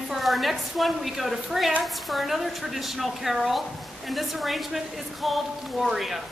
And for our next one, we go to France for another traditional carol, and this arrangement is called Gloria.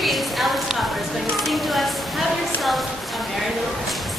Reads, Alex Hopper is going to sing to us, Have Yourself a Merry Little Christmas.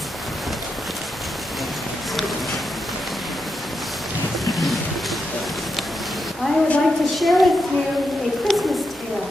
I would like to share with you a Christmas tale,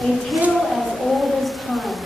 a tale as old as time.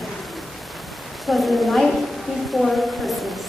Twas the night before Christmas.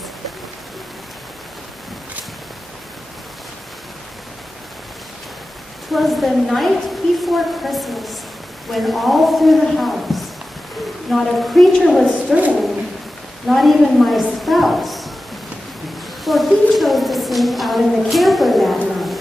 Twas the night before Christmas, when all through the house, not a creature was stirring, not even my spouse. For he chose to sleep out in the camper that night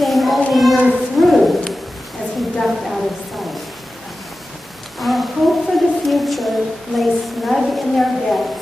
saying only we're through as he ducked out of sight. Our hope for the future lay snug in their beds,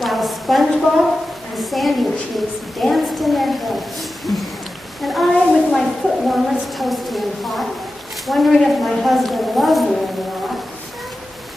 while SpongeBob and Sandy Cheeks danced in their heads. And I, with my foot warmers toasty and hot, wondering if my husband loves me or not,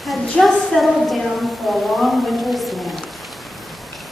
had just settled down for a long winter's nap,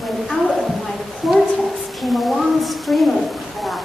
when out of my cortex came a long stream of crap.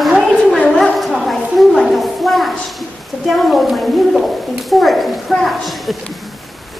Away to my laptop, I flew like a flash to download my noodle before it could crash.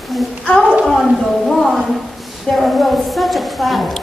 When out on the lawn, there arose such a clatter.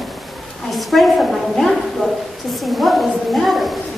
I sprang from my MacBook to see what was the matter.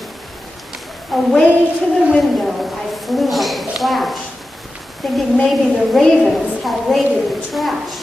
Away to the window, I flew like a flash, thinking maybe the ravens had raided the trash.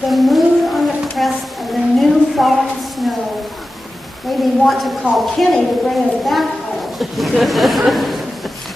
The moon on the crest of the new fallen snow made me want to call Kenny to bring us back home.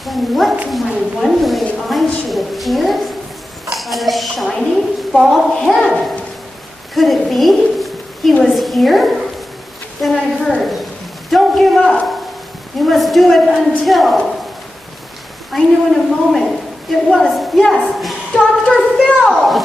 when what to my wondering eyes should appear but a shiny, bald head. Could it be he was here? Then I heard, don't give up. You must do it until. I knew in a moment it was, yes, Dr. Phil!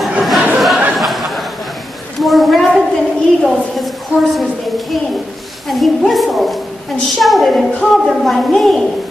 More rapid than eagles, his coursers they came, and he whistled and shouted and called them by name.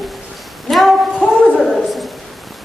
Now posers,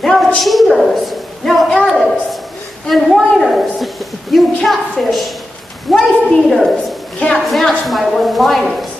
now cheaters, now addicts and whiners, you catfish, wife beaters, can't match my one-liners.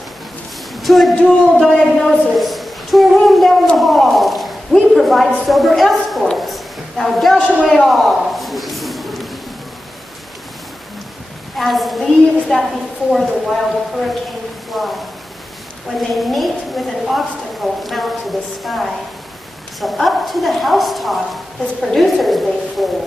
To a dual diagnosis, to a room down the hall, we provide sober escorts. Now dash away all. As leaves that before the wild hurricane fly, when they meet with an obstacle mount to the sky. So up to the housetop, his producers they flew,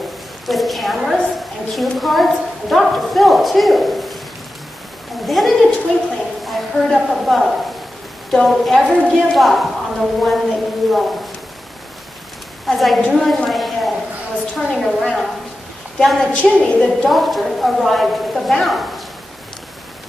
with cameras and cue cards, and Dr. Phil too. And then in a twinkling, I heard up above, don't ever give up on the one that you love. As I drew in my head I was turning around, down the chimney the doctor arrived with a bound.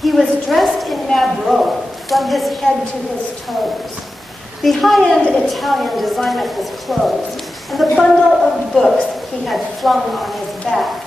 He was dressed in mabro from his head to his toes. The high-end Italian design of his clothes and the bundle of books he had flung on his back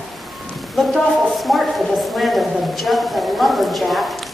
looked awful smart for this land of the, the lumberjack.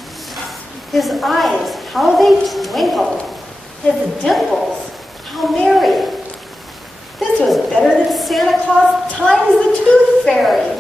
His eyes, how they twinkled. His dimples, how merry. This was better than Santa Claus times the tooth fairy.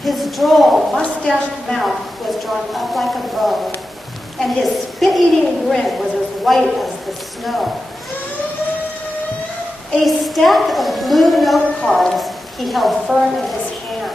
His droll, mustached mouth was drawn up like a bow, and his spit-eating grin was as white as the snow. A stack of blue note cards he held firm in his hand.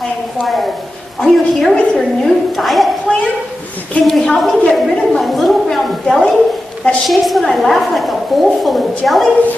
I inquired, are you here with your new diet plan? Can you help me get rid of my little round belly that shakes when I laugh like a bowl full of jelly?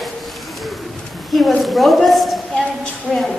He was robust and trim,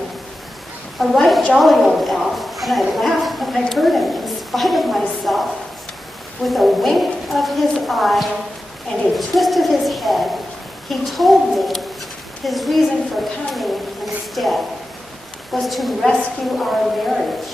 a right jolly old elf, and I laughed when I heard him in spite of myself. With a wink of his eye and a twist of his head, he told me his reason for coming instead was to rescue our marriage,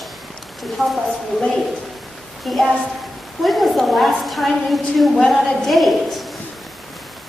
to help us relate. He asked, when was the last time you two went on a date?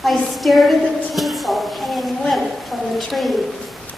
I stared at the tinsel hanging limp from the tree.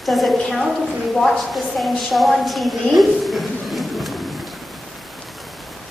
Does it count if we watched the same show on TV?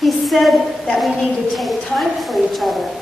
He said that we need to take time for each other,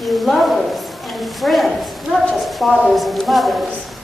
be lovers and friends, not just fathers and mothers,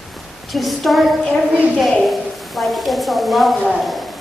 to start every day like it's a love letter,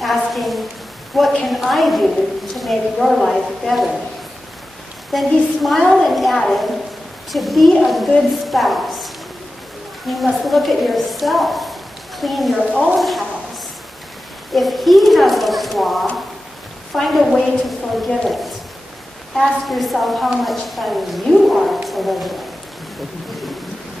asking, what can I do to make your life better? Then he smiled and added, to be a good spouse, you must look at yourself, clean your own house. If he has a flaw, find a way to forgive it. Ask yourself how much fun you are to live with.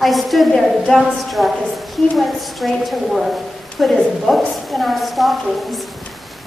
I stood there dumbstruck as he went straight to work, put his books in our stockings,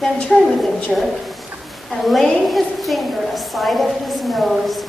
then turned with a jerk, and laying his finger aside of his nose,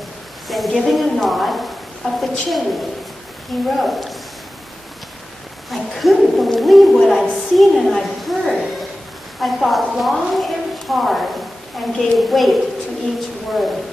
then giving a nod up the chimney, he rose. I couldn't believe what I'd seen and I'd heard. I thought long and hard and gave weight to each word.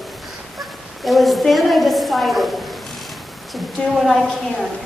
It was then I decided to do what I can.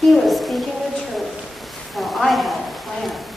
He was speaking the truth. Now I had a plan.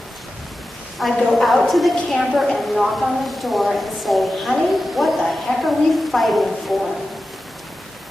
I'd go out to the camper and knock on the door and say, honey, what the heck are we fighting for?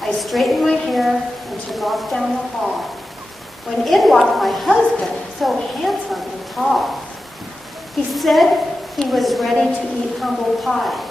I straightened my hair and took off down the hall. When in walked my husband, so handsome and tall. He said he was ready to eat humble pie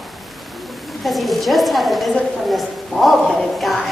because he just had a visit from this bald-headed guy.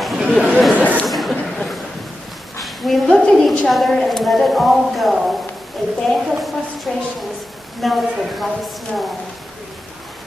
we looked at each other and let it all go. A bank of frustrations melted like snow.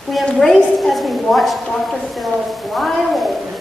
We embraced as we watched Dr. Phil fly away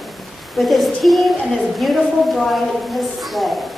with his team and his beautiful bride in his sleigh.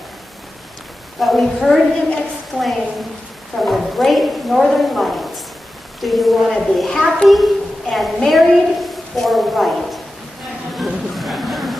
But we heard him exclaim from the great northern lights, do you want to be happy and married or right?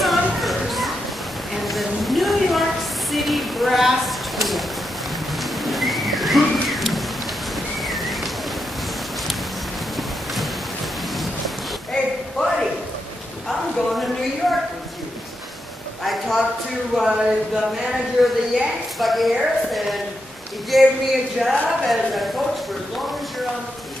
and he gave me a job as a coach for as long as you're on the team.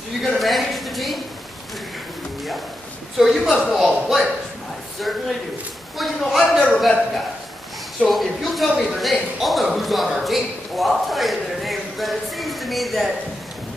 So you're gonna manage the team? Yep, So you must know all the players. I certainly do. Well, you know, I've never met the guys. So if you'll tell me their names, I'll know who's on our team. Well, I'll tell you their names, but it seems to me that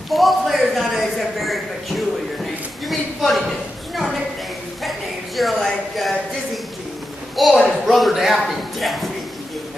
ball players nowadays have very peculiar names. You mean funny names? No, nicknames, pet names, You're like uh, Dizzy King, Oh, and his brother Daffy. Daffy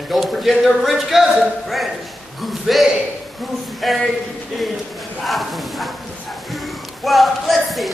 And don't forget their French cousin, French, Gouvet. King. Well, let's see.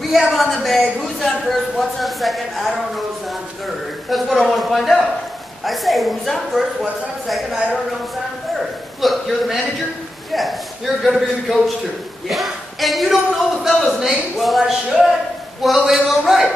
We have on the bag who's on first, what's on second, I don't know who's on third. That's what I want to find out. I say who's on first, what's on second, I don't know who's on third. Look, you're the manager. Yes. You're gonna be the coach too. Yeah. And you don't know the fella's name? Well, I should. Well, then, all right.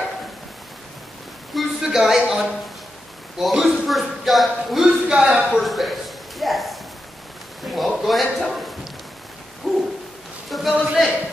Who's the guy on? Well, who's the first guy? Who's the guy on first base? Yes. Well, go ahead and tell me. Who? The fella's name.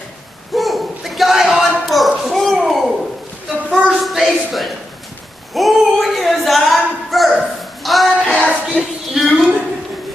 Who? The guy on first. Who? The first baseman. Who is on first? I'm asking you.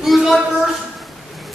Who's on first?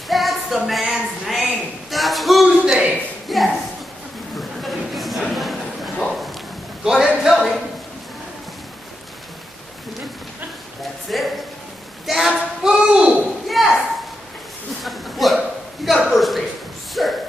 That's the man's name. That's whose name. Yes. Well, go ahead and tell me. That's it. That's who. Yes. Look, you got a first baseman. Sir.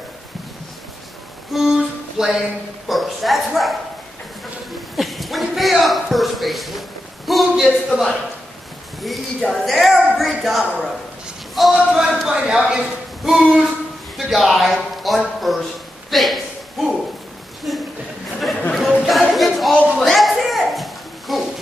Who's playing first? That's right. When you pay off first baseman, who gets the money? He does every dollar of it. All I'm trying to find out is who's the guy on first base? Who? The guy gets all the money. That's it. Who?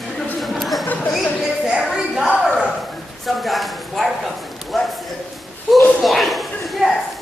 He gets every dollar of it. Sometimes his wife comes and collects it. Who's wife? Yes.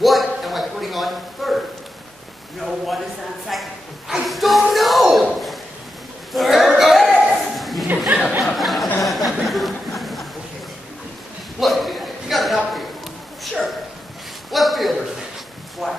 What am I putting on third? No. What is on second? I don't know. Third base. Look, you got an outfield. Sure. Left fielder's name. What?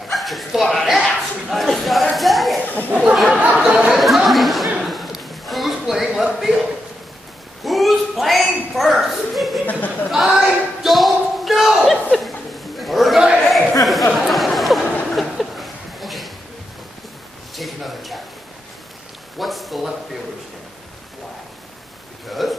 I just thought I'd ask. I just gotta tell you. Go ahead and tell me. Who's playing left field? Who's playing first? I What's the left fielder's name? Why? Because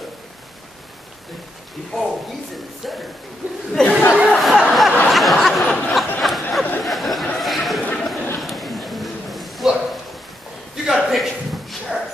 Oh, he's in the center. look, you got a picture. Sure.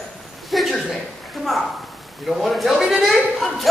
Pitcher's name. Come on. You don't want to tell me the name? I'm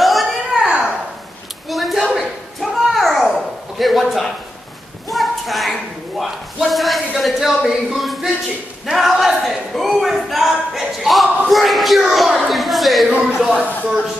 tell me who's pitching. Now listen, who is not pitching? I'll break your heart if you say who's on first.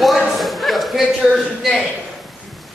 What's the pitcher's name?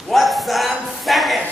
What's on second?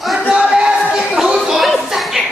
I'm not asking who's on second.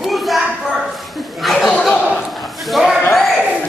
Who's on first? I don't know. Base.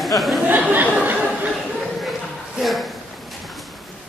Yeah.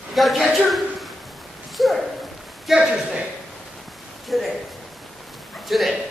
You got a catcher? Sure. Catcher's name. Today. Today.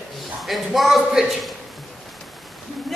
And tomorrow's pitching.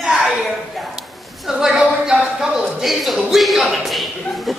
Now you've got it. Sounds like I only got a couple of days of the week on the team.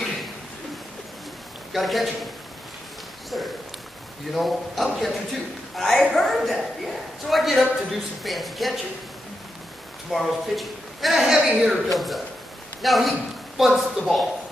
Okay. Got a catcher? Sir. You know, I'm a catcher too. I heard that, yeah. So I get up to do some fancy catching. Tomorrow's pitching. And a heavy hitter comes up. Now he bunts the ball.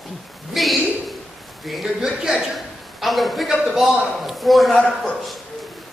Me, being a good catcher, I'm going to pick up the ball and I'm going to throw it out at first.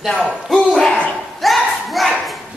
Now, who has it? That's right.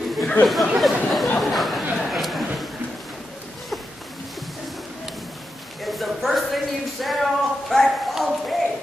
it's the first thing you've said all right all day.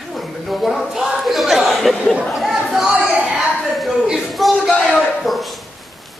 I don't even know what I'm talking about anymore. That's all you have to do. Is throw the guy out at first.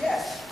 Yes.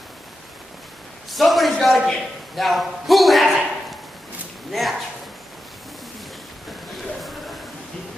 Somebody's got to get it. Now, who has it? Natural.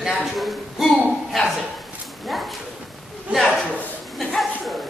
Naturally. Who has it? Naturally. Naturally. Naturally.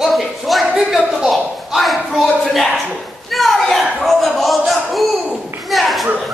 Okay, so I pick up the ball. I throw it to naturally. No, you throw the ball to who? Naturally.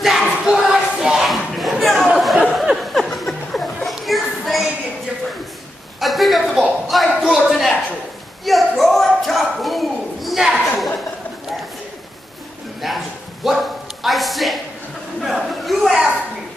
That's what I said. No. You're saying it different. I pick up the ball. I throw it to naturally. You throw it to who? Naturally. That's it. Naturally. What I said. No, you asked me.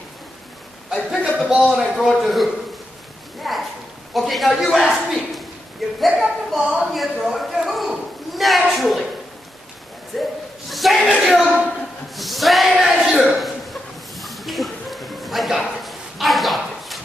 I pick up the ball and I throw it to who? Naturally. Okay, now you ask me. You pick up the ball and you throw it to who? Naturally. That's it. Same as you. Same as you. I got this. I got this.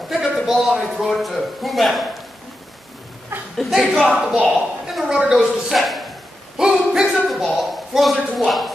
I pick up the ball and I throw it to whomever. They drop the ball and the runner goes to second. Who picks up the ball, throws it to what?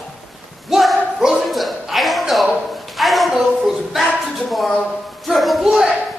What throws it to? I don't know. I don't know. Throws it back to tomorrow. Triple play.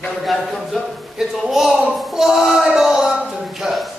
Another guy comes up, hits a long fly ball up to the because.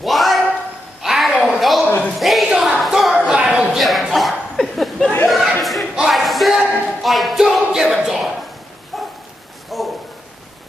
Why? I don't know. He's on third, I don't give a darn. I said I don't give a darn. Oh,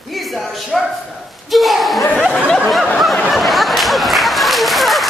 he's a shortstop.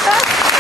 Half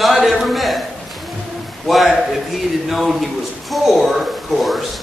I'd ever met. Why, if he'd have known he was poor, of course,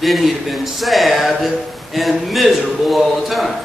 then he'd have been sad and miserable all the time.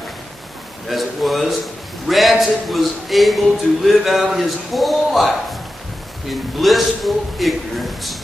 As it was, Rancid was able to live out his whole life in blissful ignorance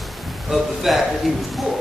of the fact that he was poor.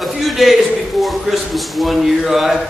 A few days before Christmas one year, I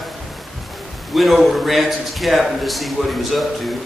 went over to Rancid's cabin to see what he was up to.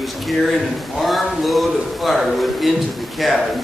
He was carrying an armload of firewood into the cabin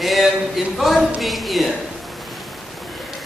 and invited me in.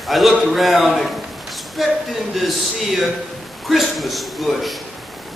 I looked around expecting to see a Christmas bush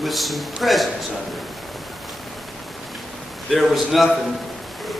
with some presents under it. There was nothing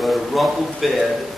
but a rumpled bed,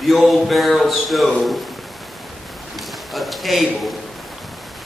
the old barrel stove, a table,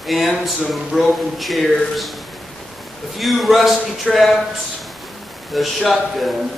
and some broken chairs, a few rusty traps, a shotgun,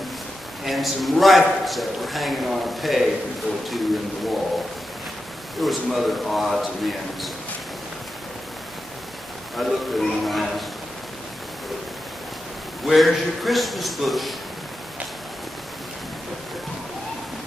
and some rifles that were hanging on a peg or two in the wall. There were some other odds and ends. I looked at him and I asked, Where's your Christmas bush?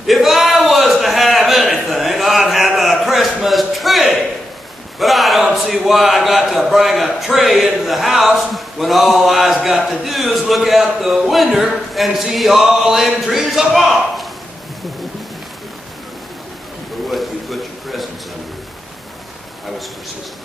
If I was to have anything, I'd have a Christmas tree. But I don't see why I got to bring a tray into the house when all I's got to do is look out the window and see all them trees up on. For what you put your presents under? I was persistent.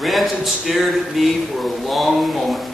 Rancid stared at me for a long moment,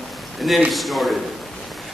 and then he snorted.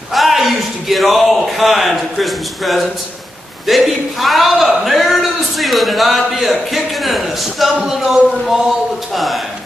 I used to get all kinds of Christmas presents. They'd be piled up near to the ceiling, and I'd be a kicking and a stumbling over them all the time.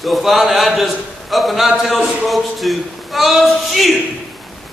So finally, I'd just up and I'd tell folks to, oh shoot,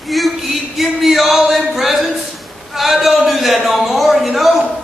you keep giving me all them presents. I don't do that no more, you know.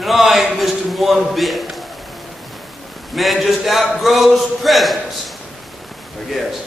And I ain't missed them one bit. Man just outgrows presents, I guess.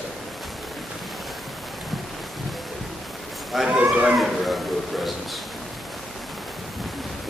I'd hoped I never outgrow presents.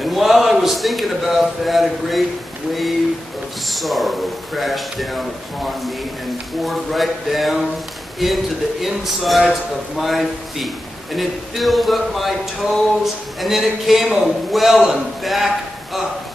And while I was thinking about that, a great wave of sorrow crashed down upon me and poured right down into the insides of my feet. And it filled up my toes, and then it came a welling back up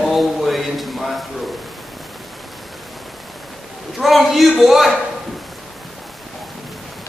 all the way into my throat. What's wrong with you, boy?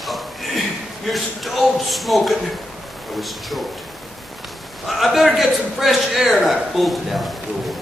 Oh, you're stove's smoking. I was choked. I better get some fresh air, and I bolted out the door.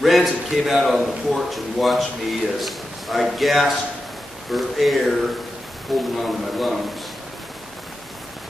Rancid came out on the porch and watched me as I gasped for air, holding on to my lungs.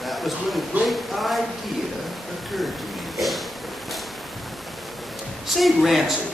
That was when a great idea occurred to me. Say, Rancid,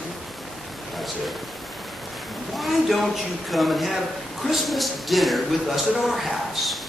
I said, why don't you come and have Christmas dinner with us at our house?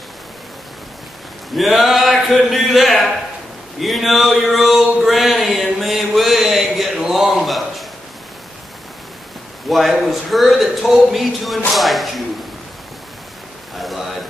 No, I couldn't do that. You know your old granny and me, we ain't getting along much. Why, it was her that told me to invite you. I lied.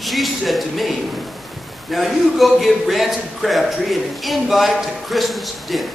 She said to me, now you go give Rancid Crabtree an invite to Christmas dinner.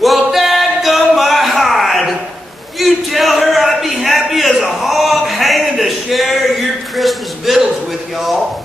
Well, dadgum my hide! You tell her I'd be happy as a hog hanging to share your Christmas victuals with y'all.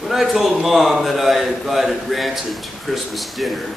When I told Mom that I invited Rancid to Christmas dinner,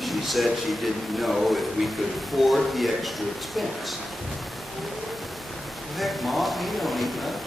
she said she didn't know if we could afford the extra expense. Heck, Mom, you don't eat much.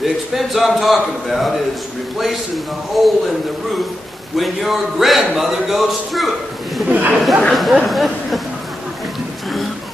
The expense I'm talking about is replacing the hole in the roof when your grandmother goes through it.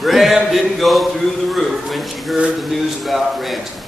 Gram didn't go through the roof when she heard the news about Rancid.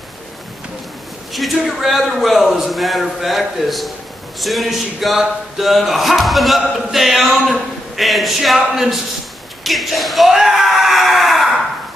She took it rather well, as a matter of fact, as soon as she got done hopping up and down and shouting and kitchen going, ah!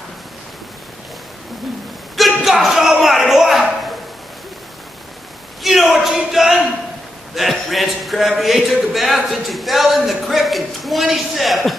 Good gosh almighty, boy! You know what you've done? That Rancid Crabtree ain't took a bath since he fell in the creek in 27.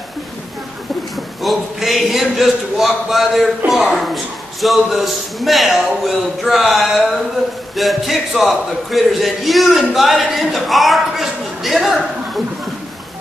Folks pay him just to walk by their farms so the smell will drive the ticks off the critters. And you invited him to our Christmas dinner?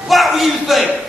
What were you thinking?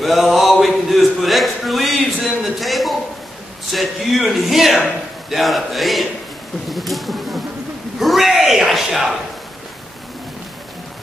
Well, all we can do is put extra leaves in the table, set you and him down at the end. Hooray! I shouted.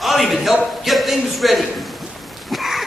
I'll even help get things ready.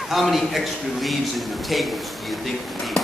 How many extra leaves in the tables do you think we need?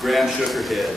Gram shook her head.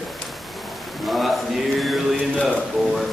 Not nearly enough, boy.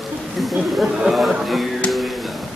Not nearly enough.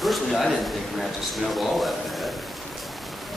Personally, I didn't think Rancid smelled all that bad.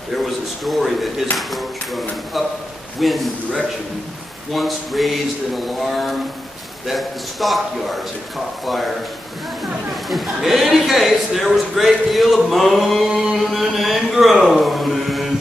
There was a story that his approach from an upwind direction once raised an alarm that the stockyards had caught fire. In any case, there was a great deal of moaning and groaning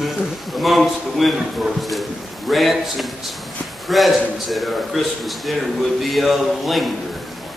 amongst the women folks that Rancid's presence at our Christmas dinner would be a lingering one.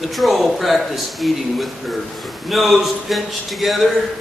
The troll practiced eating with her nose pinched together.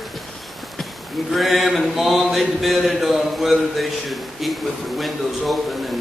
And Gram and Mom, they debated on whether they should eat with the windows open and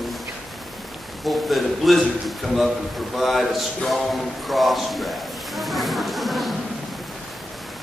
hope that a blizzard would come up and provide a strong cross draft.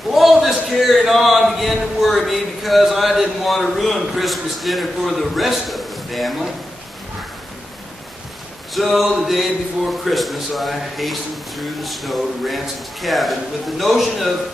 Well, all this carrying on began to worry me because I didn't want to ruin Christmas dinner for the rest of the family. So the day before Christmas, I hastened through the snow to Rancid's cabin with the notion of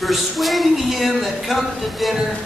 persuading him that coming to dinner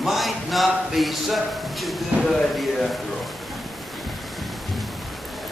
might not be such a good idea after all.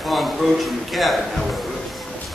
Upon approaching the cabin, however,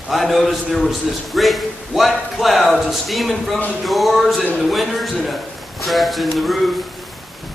I noticed there was this great white clouds a steaming from the doors and the windows and a cracks in the roof.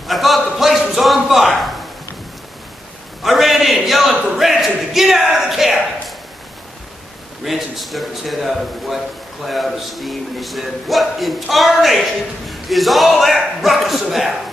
I thought the place was on fire. I ran in yelling for Rancid to get out of the cabin. Rancid stuck his head out of the white cloud of steam and he said, What in tarnation is all that ruckus about?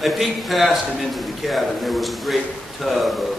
I peeked past him into the cabin. There was a great tub of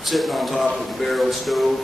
uh, sitting on top of the barrel stove,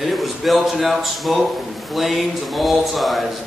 and it was belching out smoke and flames of all sizes.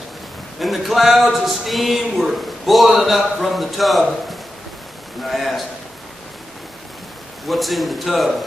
And the clouds of steam were boiling up from the tub. And I asked, What's in the tub?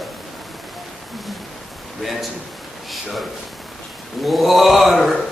Rancid shuddered. Water.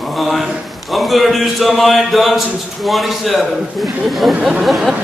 Uh-huh. I'm, I'm going to do something I ain't done since 27.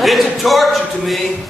it's a torture to me,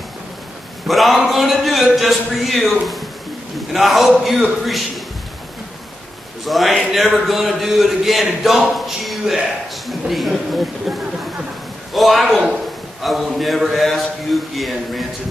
but I'm going to do it just for you, and I hope you appreciate it. Because I ain't never going to do it again, and don't you ask me. Oh, I won't. I will never ask you again, Rancid.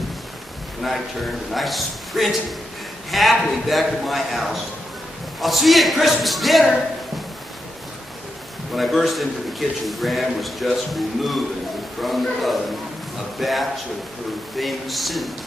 And I turned and I sprinted happily back to my house. I'll see you at Christmas dinner. When I burst into the kitchen, Gram was just removing from the oven a batch of her famous cinnamons.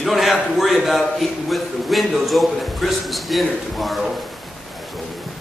You don't have to worry about eating with the windows open at Christmas dinner tomorrow, I told her.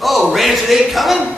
Oh, Rancid ain't coming?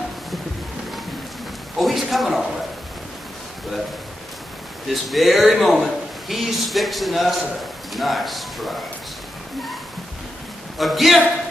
Oh, he's coming all right. But this very moment, he's fixing us a nice surprise. A gift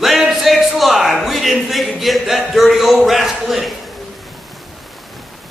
Land sakes alive, we didn't think of get that dirty old rascal in it.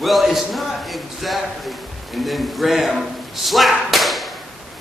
Well, it's not exactly. And then Gram slapped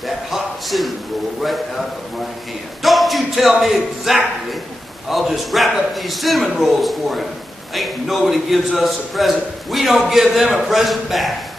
that hot cinnamon roll right out of my hand. Don't you tell me exactly. I'll just wrap up these cinnamon rolls for him. Ain't nobody gives us a present. We don't give them a present back.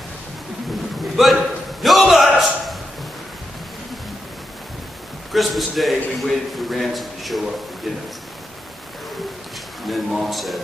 But no much. Christmas Day, we waited for Rancid to show up for dinner. And then Mom said,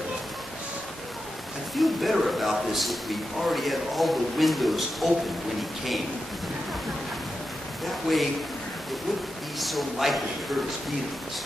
"I'd feel better about this if we already had all the windows open when he came. That way, it wouldn't be so likely to hurt his feelings.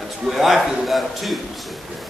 That's the way I feel about it too, said Gram.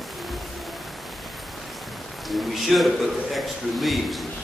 And we should have put the extra leaves in.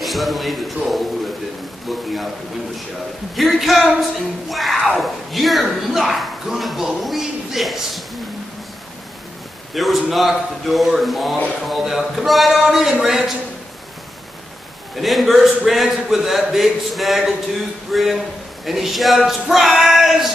Suddenly, the troll, who had been looking out the window, shouted, Here he comes! And wow, you're not going to believe this! There was a knock at the door, and Mom called out, Come right on in, Rancid. And in burst Rancid with that big snaggletooth grin, and he shouted, Surprise!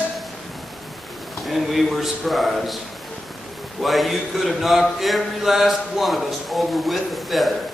And we were surprised. Why, you could have knocked every last one of us over with a feather.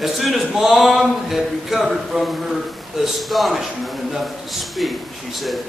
As soon as Mom had recovered from her astonishment enough to speak, she said,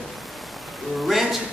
Rancid,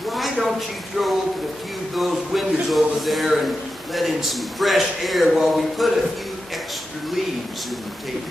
why don't you throw open a few of those windows over there and let in some fresh air while we put a few extra leaves in the table?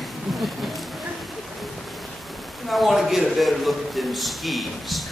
and I want to get a better look at them skis.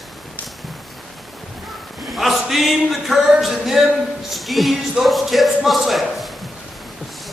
I steam the curves in them skis, those tips myself.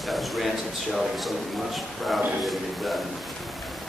That was Rancid shouting something much prouder than he had done.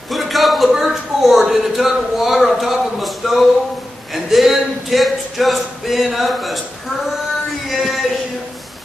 Put a couple of birch boards in a tub of water on top of my stove, and then tips just been up as purty as you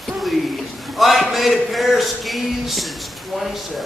please. I ain't made a pair of skis since 27.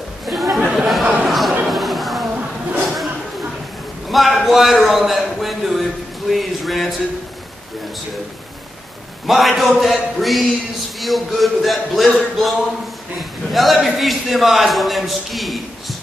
a mite wider on that window, if you please, Rancid, Gram said. My, don't that breeze feel good with that blizzard blowing? Now let me feast them eyes on them skis.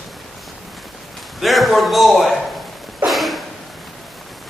Therefore, the boy.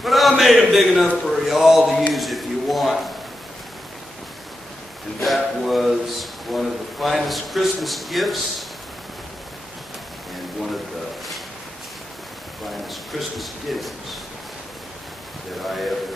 But I made them big enough for you all to use if you want. And that was one of the finest Christmas gifts and one of the finest Christmas dinners that I ever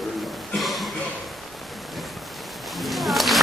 known.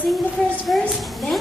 sing the first verse, and then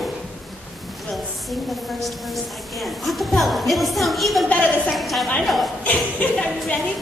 we'll sing the first verse again. a cappella. It'll sound even better the second time. I know. Are you ready?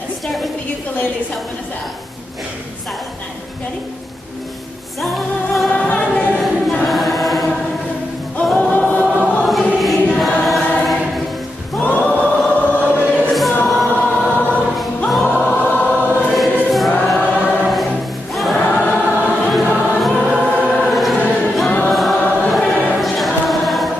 Let's start with the ukuleles helping us out.